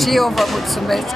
Și eu vă mulțumesc!